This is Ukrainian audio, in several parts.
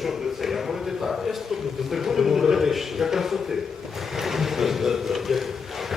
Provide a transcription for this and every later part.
Що ви це? Я говорю так. Я Ти демократично. демократично. Як красоти.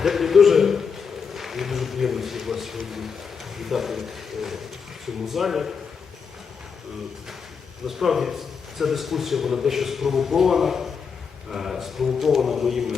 Дякую. Дуже. Мені дуже приємно всіх вас сьогодні вітати е, в цьому залі. Е, Насправді ця дискусія вона дещо спровокована, е, спровокована моїми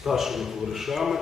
старшими товаришами,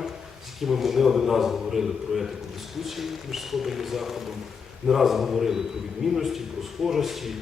з якими ми не один раз говорили про етику дискусії між Сходом і Заходом, не раз говорили про відмінності, про схожості.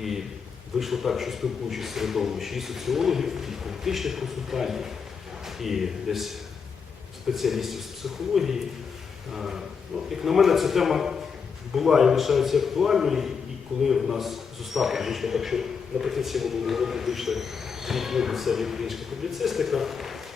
І вийшло так, що спілкуючись з середовищем і соціологів, і політичних консультантів, і десь спеціалістів з психології. Е, Ну, як на мене, ця тема була і лишається актуальною, і коли в нас з Остапом вийшло так, що наприкінці року вийшли дві книги серії українська публіцистика,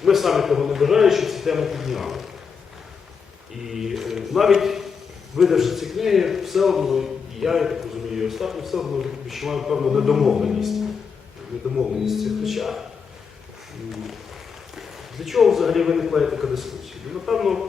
ми самі того не бажаючи ці теми підняли. І е, навіть видавши ці книги, все одно, я, я так розумію, Остап, ми все одно відчуваємо певну недомовленість. Недомовленість в цих речах. Для чого взагалі виникла така дискусія? Ну, напевно,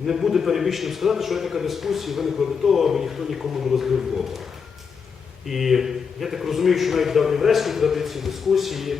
не буде перебільшенням сказати, що така дискусія виникла до того, аби ніхто нікому не розбив голову. І я так розумію, що навіть в єврейській традиції дискусії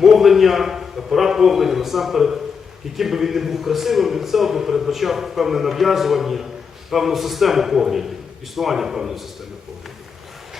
мовлення, апарат мовлення насамперед, яким би він не був красивим, він все одно передбачав певне нав'язування, певну систему поглядів, існування певної системи поглядів.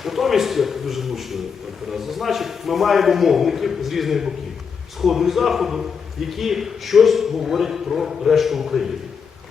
Натомість, як дуже влучно Тарас зазначив, ми маємо мовників з різних боків, сходу і заходу, які щось говорять про решту України.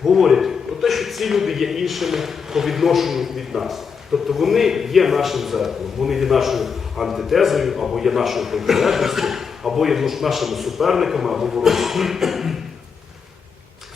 Говорять про те, що ці люди є іншими по відношенню від нас. Тобто вони є нашим зеркалом, вони є нашою антитезою, або є нашою протилежністю, або є нашими суперниками, або ворогами.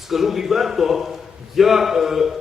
Скажу відверто, я е,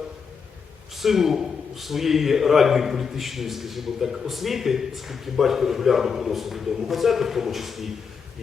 в силу своєї ранньої політичної, скажімо так, освіти, оскільки батько регулярно приносив додому газети, в тому числі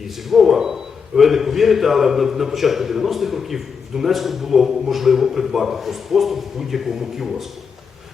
і зі Львова, ви не повірите, але на, початку 90-х років в Донецьку було можливо придбати постпосту в будь-якому кіоску.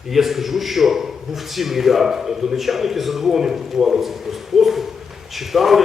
І я скажу, що був цілий ряд донечан, які задоволені купували цей постпосту, читали,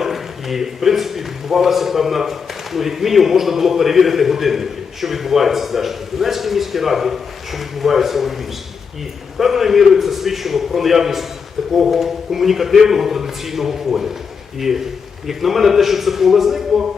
і в принципі відбувалася певна, ну як мінімум можна було перевірити годинники, що відбувається зрештою в Донецькій міській раді, що відбувається у Львівській. І певною мірою це свідчило про наявність такого комунікативного традиційного поля. І як на мене, те, що це поле зникло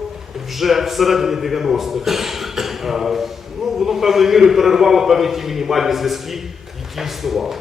вже всередині 90-х, е, ну, воно певною мірою перервало певні ті мінімальні зв'язки, які існували.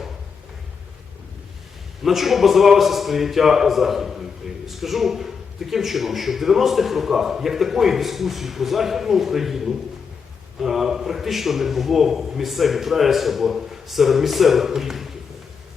На чому базувалося сприйняття Західної України? Скажу таким чином, що в 90-х роках як такої дискусії про Західну Україну е, практично не було в місцевій пресі або серед місцевих політиків.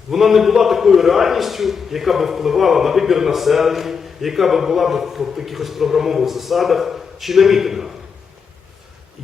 Вона не була такою реальністю, яка би впливала на вибір населення, яка би була б в якихось програмових засадах чи на мітингах.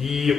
І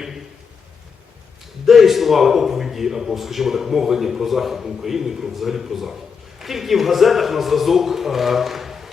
де існували оповіді або, скажімо так, мовлення про Західну Україну і про взагалі про Захід? Тільки в газетах на зразок е,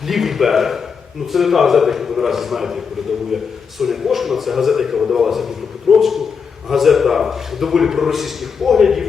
Лівий берег. Ну, це не та газета, яку ви наразі знаєте, яку редагує Соня Кошкіна, це газета, яка видавалася в Дніпропетровську, газета доволі проросійських поглядів.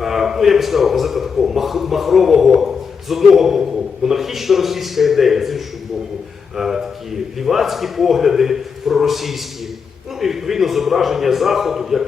Ну, я би сказав, газета такого мах- махрового, з одного боку, монархічно-російська ідея, з іншого боку, такі лівацькі погляди проросійські. Ну і відповідно зображення Заходу як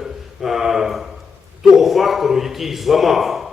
того фактору, який зламав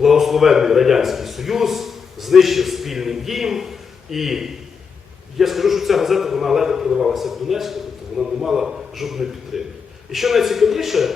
благословенний Радянський Союз, знищив спільний дім. І я скажу, що ця газета вона ледве продавалася в Донецьку, тобто вона не мала жодної підтримки. І що найцікавіше,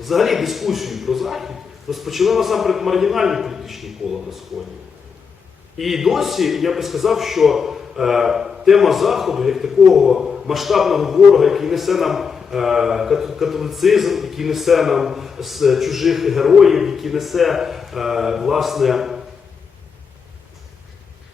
взагалі дискусію про Захід розпочали насамперед маргінальні політичні кола на Сході. І досі я би сказав, що е, тема Заходу як такого масштабного ворога, який несе нам е, католицизм, який несе нам з чужих героїв, який несе е, власне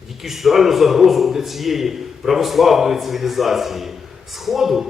якусь реальну загрозу для цієї православної цивілізації Сходу,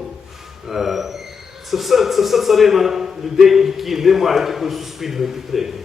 це все, це все царина людей, які не мають такої суспільної підтримки.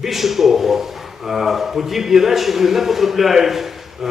Більше того, е, подібні речі вони не потрапляють е,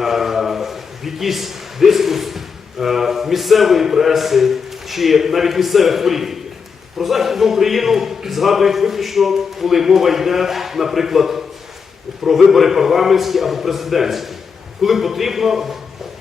в якийсь дискурс е, місцевої преси чи навіть місцевих політиків. Про Західну Україну згадують виключно, коли мова йде, наприклад, про вибори парламентські або президентські, коли потрібно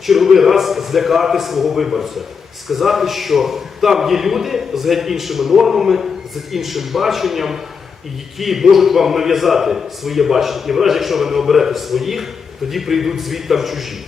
черговий раз злякати свого виборця, сказати, що там є люди з геть іншими нормами, з іншим баченням, які можуть вам нав'язати своє бачення. І в разі, якщо ви не оберете своїх, тоді прийдуть звідтам чужі.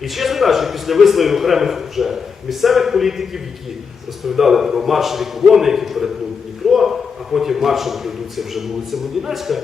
І чесно кажучи, після висловів окремих вже місцевих політиків, які розповідали про маршові колони, які перетнуть Дніпро, а потім маршем прийдуться вже вулиця Модінацька,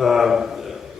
е,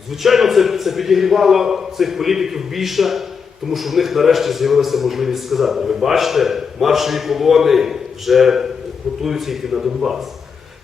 звичайно, це, це підігрівало цих політиків більше, тому що в них нарешті з'явилася можливість сказати: ви бачите, маршові колони вже готуються йти на Донбас.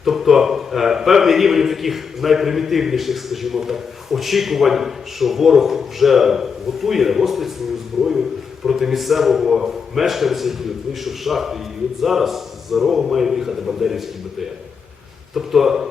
Тобто е, певний рівень таких найпримітивніших, скажімо так, очікувань, що ворог вже готує, гострить свою зброю проти місцевого мешканця, який вийшов шахти. І от зараз за рогу має виїхати Бандерівський БТР. Тобто,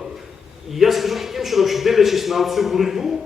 я скажу таким чином, що дивлячись на цю боротьбу,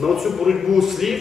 на цю боротьбу слів,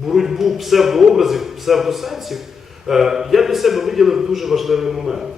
боротьбу псевдообразів, псевдосенсів, е, я для себе виділив дуже важливий момент.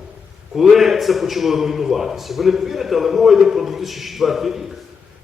Коли це почало руйнуватися, ви не повірите, але мова йде про 2004 рік,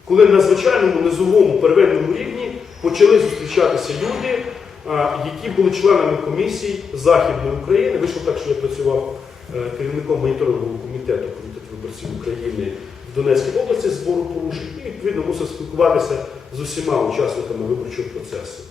коли на звичайному низовому первинному рівні почали зустрічатися люди, а, які були членами комісій Західної України. Вийшло так, що я працював е, керівником моніторингового комітету Комітету виборців України Донецькій області збору порушень, і відповідно мусив спілкуватися з усіма учасниками виборчого процесу.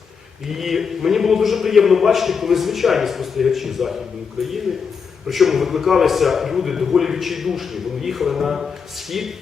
І мені було дуже приємно бачити, коли звичайні спостерігачі Західної України, причому викликалися люди доволі відчайдушні, вони їхали на схід,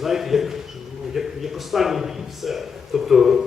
знаєте, як, як, як останній бій, все. Тобто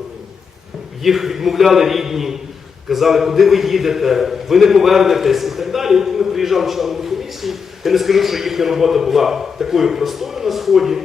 їх відмовляли рідні, казали, куди ви їдете, ви не повернетесь і так далі. Вони приїжджали членами комісії. Я не скажу, що їхня робота була такою простою на сході.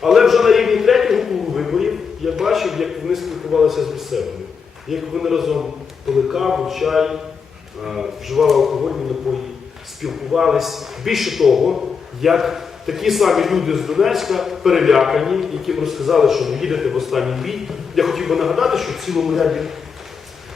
Але вже на рівні третього туру виборів я бачив, як вони спілкувалися з місцевими, як вони разом пили каву, чай, е, вживали алкогольні напої, спілкувались. Більше того, як такі самі люди з Донецька перелякані, яким розказали, що ви їдете в останній бій. Я хотів би нагадати, що в цілому ряді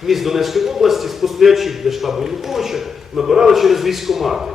міст Донецької області спостерігачів для штабу Януковича набирали через військомати.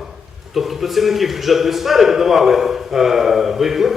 Тобто працівники бюджетної сфери видавали е, виклик,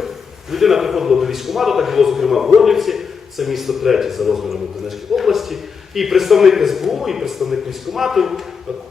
людина приходила до військкомату, так було зокрема в Горлівці, це місто третє за розмірами в Донецькій області. І представник СБУ, і представник військкомату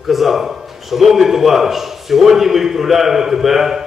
казав, шановний товариш, сьогодні ми відправляємо тебе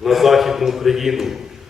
на Західну Україну.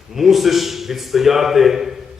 Мусиш відстояти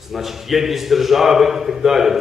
значить, єдність держави і так далі.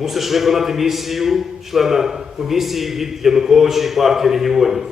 Мусиш виконати місію члена комісії від Януковича і партії регіонів.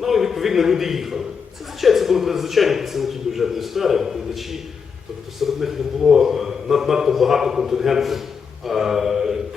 Ну відповідно люди їхали. Це звичайно, це були звичайні працівники бюджетної сфери, викладачі. Тобто серед них не було е, надто багато контингенту е,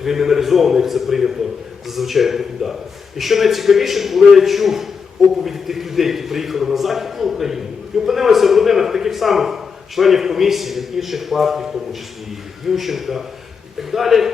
криміналізованих, це прийнято зазвичай відповідати. І що найцікавіше, коли я чув оповіді тих людей, які приїхали на Західну Україну, і опинилися в родинах таких самих членів комісії від інших партій, в тому числі Ющенка і так далі,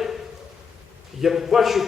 я побачив,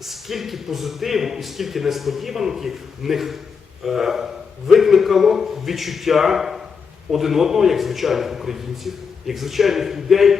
скільки позитиву і скільки несподіванки в них е, викликало відчуття один одного, як звичайних українців, як звичайних людей,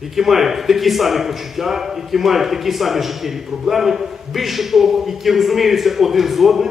які мають такі самі почуття, які мають такі самі життєві проблеми, більше того, які розуміються один з одним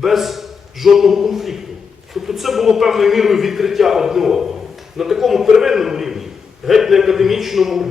без жодного конфлікту. Тобто це було певною мірою відкриття одне одного. На такому первинному рівні, геть не академічному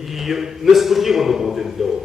і несподіваному один для одного.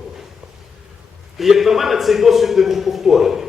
І як на мене, цей досвід не був повторений.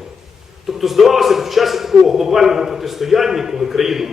Тобто, здавалося б, в часі такого глобального протистояння, коли країну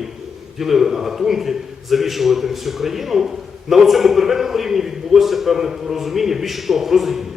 ділили на гатунки, завішували тим всю країну, на цьому первинному рівні відбулося певне порозуміння, більше того, прозріння.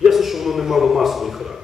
Ясно, що воно не мало масовий характер.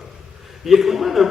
І як на мене,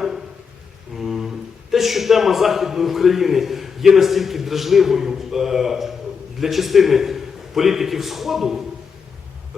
те, що тема Західної України є настільки дражливою е, для частини політиків Сходу,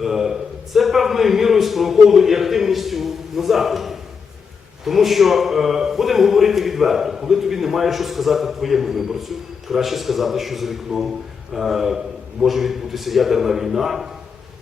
е, це певною мірою спровоковано і активністю на Заході. Тому що е, будемо говорити відверто, коли тобі немає що сказати твоєму виборцю, краще сказати, що за вікном е, може відбутися ядерна війна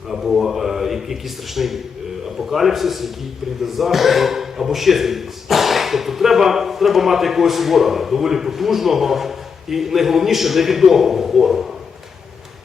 або е, якийсь страшний е, апокаліпсис, який прийде з заходу, або ще звідкись. Тобто треба, треба мати якогось ворога, доволі потужного і найголовніше невідомого ворога.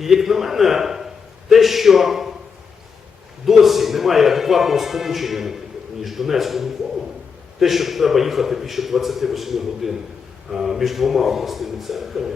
І як на мене, те, що досі немає адекватного сполучення між Донецьком і Львовом, те, що треба їхати більше 28 годин між двома обласними центрами,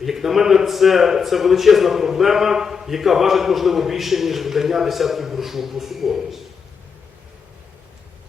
як на мене, це, це величезна проблема, яка важить, можливо, більше, ніж видання десятків брошур про соборність.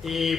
І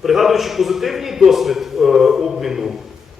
пригадуючи позитивний досвід е, обміну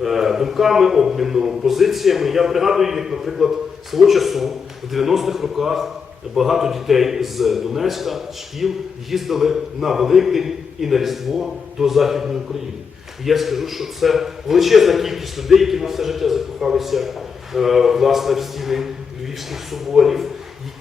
е, думками, обміну позиціями. Я пригадую, як, наприклад, свого часу в 90-х роках багато дітей з Донецька, з шкіл їздили на Великдень і на Різдво до Західної України. І я скажу, що це величезна кількість людей, які на все життя закохалися е, власне в стіни львівських соборів,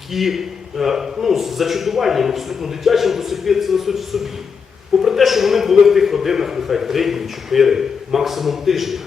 які е, ну, з зачудуванням абсолютно дитячим до сих пір це несуть в собі. Попри те, що вони були в тих родинах нехай три дні, чотири, максимум тижні.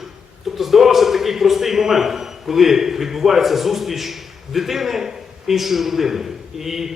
Тобто здавалося такий простий момент, коли відбувається зустріч дитини іншою родиною. І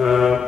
е,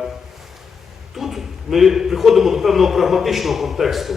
тут ми приходимо до певного прагматичного контексту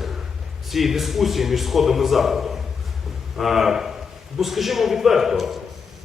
цієї дискусії між Сходом і Заходом. Е, бо, скажімо відверто,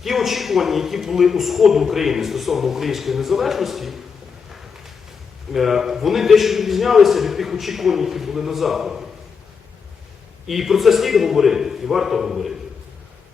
ті очікування, які були у Сходу України стосовно української незалежності, е, вони дещо відрізнялися від тих очікувань, які були на Заході. І про це слід говорити, і варто говорити.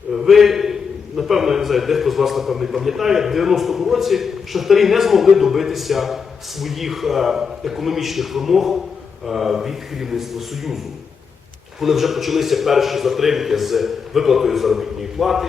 Е, Ви, напевно, я не знаю, дехто з вас, напевно, пам'ятає, в 90-му році шахтарі не змогли добитися своїх економічних вимог від керівництва Союзу. Коли вже почалися перші затримки з виплатою заробітної плати,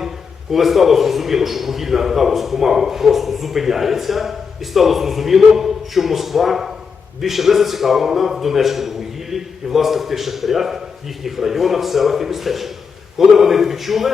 коли стало зрозуміло, що вугільна галузь помалу просто зупиняється, і стало зрозуміло, що Москва більше не зацікавлена в Донецькому вугіллі і, власне, в тих шахтарях, їхніх районах, селах і містечках. Коли вони відчули,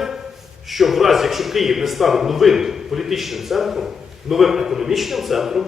що в разі, якщо Київ не стане новим політичним центром, новим економічним центром,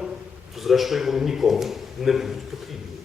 то зрештою вони нікому не будуть потрібні.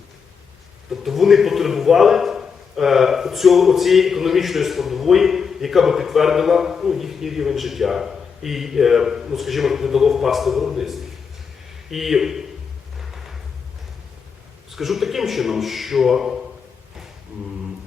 Тобто вони потребували цього, цієї економічної складової, яка би підтвердила ну, їхній рівень життя і, е, ну, скажімо, не дало впасти виробництві. І скажу таким чином, що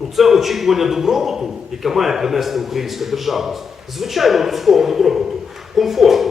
ну, це очікування добробуту, яке має принести українська державність, звичайно, людського добробуту, комфорту,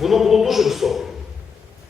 воно було дуже високе.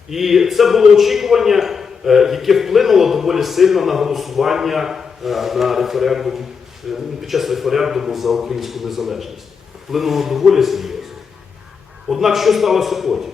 І це було очікування, е, яке вплинуло доволі сильно на голосування е, на референдум е, ну, під час референдуму за українську незалежність. Вплинуло доволі серйозно. Однак що сталося потім?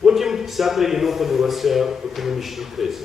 Потім вся країна опинилася в економічній кризі.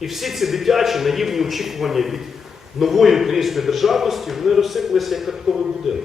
І всі ці дитячі наївні очікування від нової української державності вони розсипалися як картковий будинок.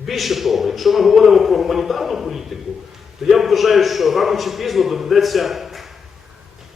Більше того, якщо ми говоримо про гуманітарну політику, то я вважаю, що рано чи пізно доведеться,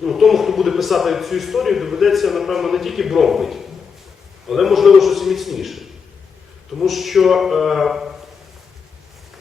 ну, тому, хто буде писати цю історію, доведеться, напевно, не тільки бромбить, але, можливо, щось міцніше. Тому що, е,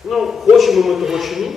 ну, хочемо ми того чи ні,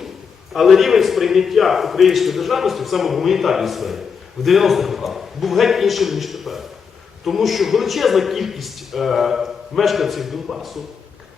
але рівень сприйняття української державності в саме в гуманітарній сфері в 90-х роках був геть іншим, ніж тепер. Тому що величезна кількість е, мешканців Донбасу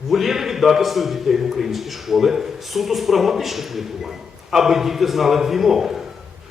воліли віддати своїх дітей в українські школи суто з прагматичних міркувань, аби діти знали дві мови.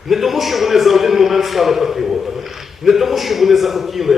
Не тому, що вони за один момент стали патріотами, не тому, що вони захотіли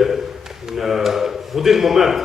е, в один момент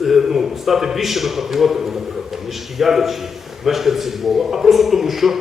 е, ну, стати більшими патріотами, наприклад, ніж кияни чи мешканці Львова, а просто тому, що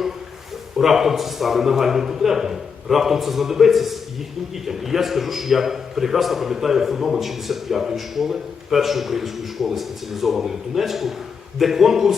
раптом це стане нагальною потребою. Раптом це знадобиться їхнім дітям. І я скажу, що я прекрасно пам'ятаю феномен 65-ї школи, першої української школи спеціалізованої в Донецьку, де конкурс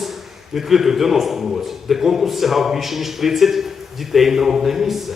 відкритий в 90-му році, де конкурс сягав більше, ніж 30 дітей на одне місце,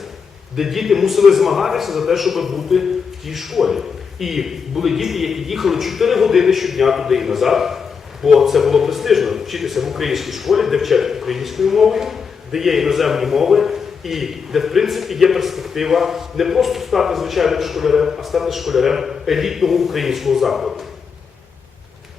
де діти мусили змагатися за те, щоб бути в тій школі. І були діти, які їхали 4 години щодня туди і назад, бо це було престижно вчитися в українській школі, де вчать українською мовою, де є іноземні мови, і де, в принципі, є перспектива не просто стати звичайним школярем, а стати школярем елітного українського закладу.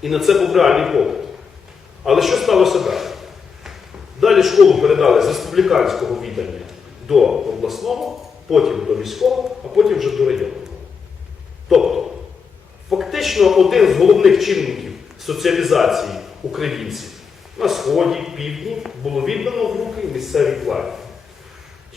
І на це був реальний попит. Але що сталося далі? Далі школу передали з республіканського віддання до обласного, потім до військового, а потім вже до районного. Тобто, фактично один з головних чинників соціалізації українців на Сході, Півдні було віддано в руки місцевій владі,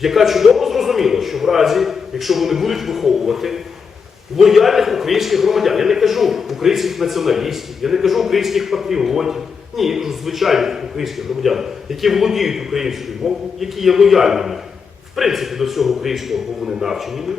яка чудово зрозуміла, що в разі, якщо вони будуть виховувати лояльних українських громадян, я не кажу українських націоналістів, я не кажу українських патріотів, ні, я кажу звичайних українських громадян, які володіють українською мовою, які є лояльними, принципі, до всього українського, бо вони навчені ним,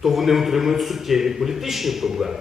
то вони отримують суттєві політичні проблеми.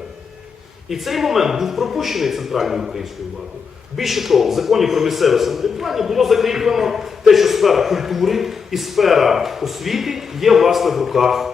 І цей момент був пропущений центральною українською владою. Більше того, в законі про місцеве самоврядування було закріплено те, що сфера культури і сфера освіти є власне в руках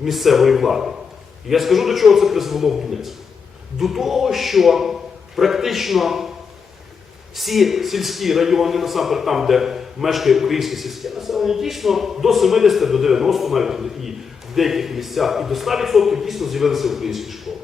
місцевої влади. І я скажу, до чого це призвело в Донецьку. до того, що практично всі сільські райони, насамперед там, де мешкає українське сільське населення, дійсно до 70, до 90 навіть і в деяких місцях, і до 100% дійсно з'явилися українські школи.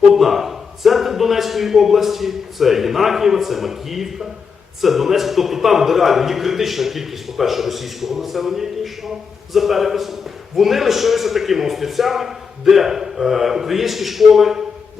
Однак центр Донецької області це Єнакієва, це Макіївка, це Донецьк, тобто там, де реально є критична кількість, по-перше, російського населення етнічного за переписом, вони лишилися такими острівцями, де е, українські школи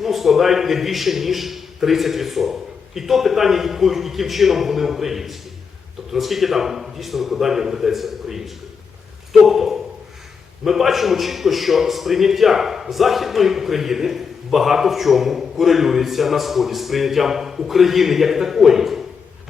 ну, складають не більше, ніж 30%. І то питання, яким чином вони українські. Тобто, наскільки там дійсно викладання ведеться українською. Тобто, ми бачимо чітко, що сприйняття Західної України багато в чому корелюється на Сході з прийняттям України як такої.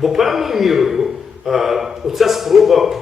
Бо певною мірою е, оця спроба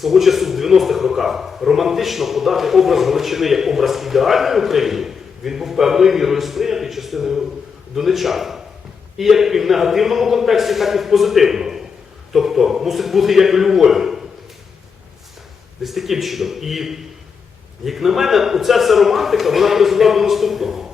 свого часу в 90-х роках романтично подати образ Галичини як образ ідеальної України, він був певною мірою сприйнятий частиною донечан. І як і в негативному контексті, так і в позитивному. Тобто мусить бути як у Львові. Десь таким чином. І, як на мене, оця вся романтика вона призвела до наступного,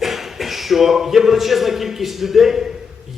що є величезна кількість людей,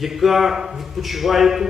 яка відпочиває тут,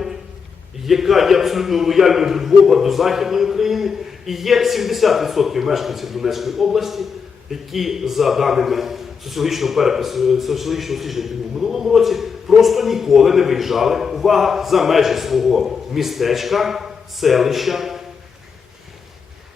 яка є абсолютно лояльною до Львова, до Західної України, і є 70% мешканців Донецької області, які, за даними соціологічного перепису, соціологічного дослідження, який в минулому році, просто ніколи не виїжджали, увага, за межі свого містечка, селища,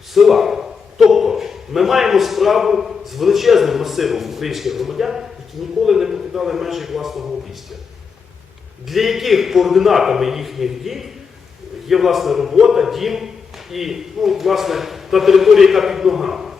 села. Тобто ми маємо справу з величезним масивом українських громадян, які ніколи не покидали межі власного обістя, для яких координатами їхніх дій є власне робота, дім і ну, власне, та територія, яка під ногами.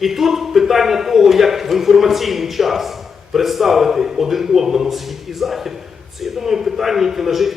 І тут питання того, як в інформаційний час представити один одному схід і захід, це, я думаю, питання, яке лежить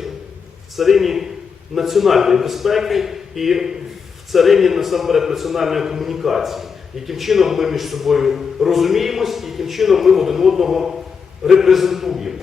в царині національної безпеки і в царині насамперед національної комунікації, яким чином ми між собою розуміємось, яким чином ми один одного репрезентуємо.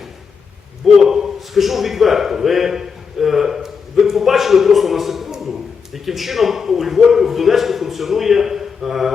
Бо скажу відверто, ви, е, ви побачили просто на секунду, яким чином у Львові, в Донецьку функціонує, е,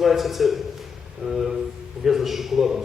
називається це, е, пов'язане з шоколадом,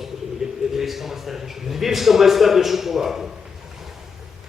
Львівська майстерня шоколаду. Львівська майстерня шоколаду.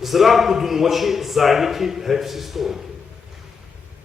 Зранку до ночі зайняті геть всі столики.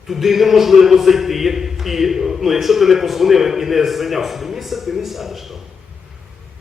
Туди неможливо зайти, і ну, якщо ти не позвонив і не зайняв собі місце, ти не сядеш там.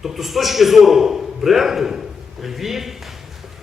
Тобто, з точки зору бренду, Львів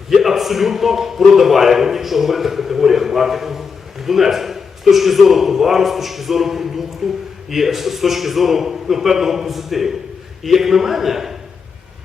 є абсолютно продаваємим, якщо говорити в категоріях маркетингу в Донецьку. З точки зору товару, з точки зору продукту і з точки зору ну, певного позитиву. І як на мене,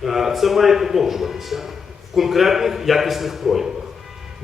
е, це має продовжуватися в конкретних якісних проявах.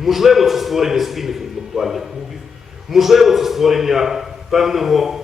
Можливо, це створення спільних інтелектуальних клубів, можливо, це створення певного,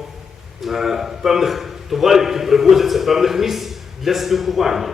е, певних товарів, які привозяться, певних місць для спілкування,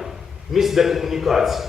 місць для комунікації.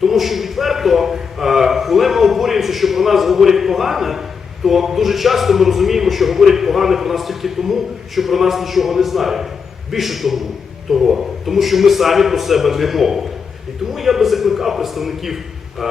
Тому що відверто, е, коли ми обурюємося, що про нас говорять погане, то дуже часто ми розуміємо, що говорять погане про нас тільки тому, що про нас нічого не знають. Більше того, того тому що ми самі про себе не мовимо. І тому я би закликав представників е,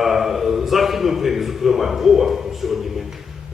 Західної України, зокрема Львова, сьогодні ми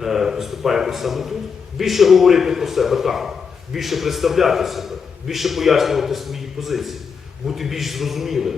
е, виступаємо саме тут, більше говорити про себе там, більше представляти себе, більше пояснювати свої позиції, бути більш зрозумілими.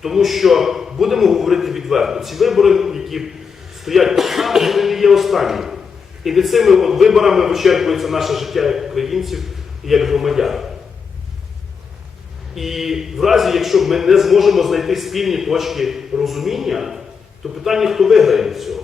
Тому що будемо говорити відверто, ці вибори, які стоять перед нами, вони не є останніми. І не цими от виборами вичерпується наше життя як українців і як громадян. І в разі, якщо ми не зможемо знайти спільні точки розуміння, то питання, хто виграє від цього.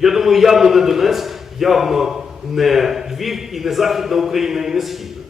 Я думаю, явно не Донецьк, явно не Львів і не Західна Україна, і не Східна.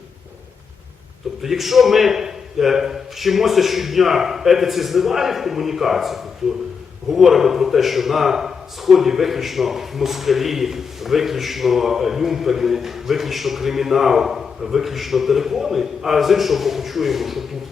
Тобто, якщо ми е, вчимося щодня етиці зливання в комунікації, тобто говоримо про те, що на Сході виключно москалі, виключно е, люмпени, виключно кримінал, виключно терикони, а з іншого боку чуємо, що тут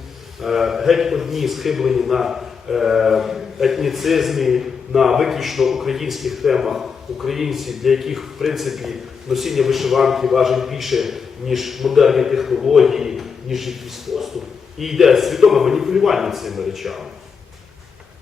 е, геть одні схиблені на е, етніцизмі, на виключно українських темах українці, для яких, в принципі, носіння вишиванки важить більше, ніж модерні технології, ніж якийсь поступ. І йде свідоме маніпулювання цими речами.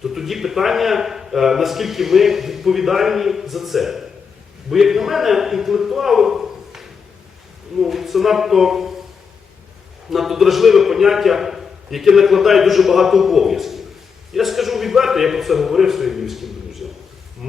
То тоді питання, е, наскільки ми відповідальні за це. Бо, як на мене, інтелектуал ну, це надто, надто дражливе поняття, яке накладає дуже багато обов'язків. Я скажу відверто, я про це говорив своїм львівським друзям.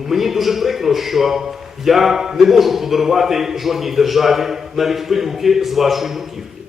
Мені дуже прикро, що я не можу подарувати жодній державі навіть пилюки з вашої бруківки,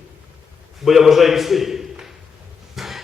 бо я вважаю її своєю,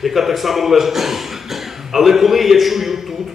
яка так само належить. Але коли я чую тут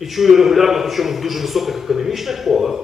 і чую регулярно, причому в дуже високих академічних колах,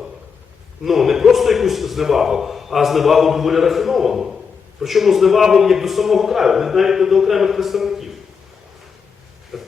ну не просто якусь зневагу, а зневагу доволі рафіновану. Причому зневагу як до самого краю, навіть не до окремих представників.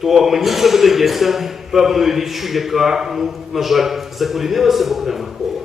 То мені це видається певною річчю, яка, ну, на жаль, закорінилася в окремих колах.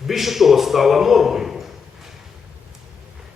Більше того, стала нормою.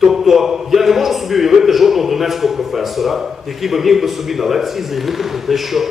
Тобто я не можу собі уявити жодного донецького професора, який би міг би собі на лекції заявити про те, що, е,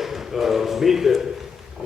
розумієте,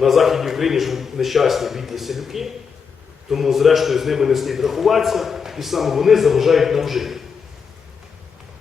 на Західній Україні живуть нещасні бідні селюки, тому зрештою з ними не слід рахуватися, і саме вони заважають нам жити.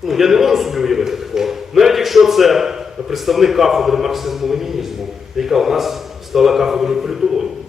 Ну, я не можу собі уявити такого. Навіть якщо це представник кафедри марксизму-ленінізму, яка у нас стала кафедрою політології.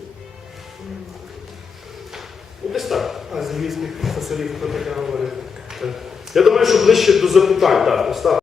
Ну, десь так. А з львівських професорів хто таке говорив? Я думаю, що ближче до запитань, так.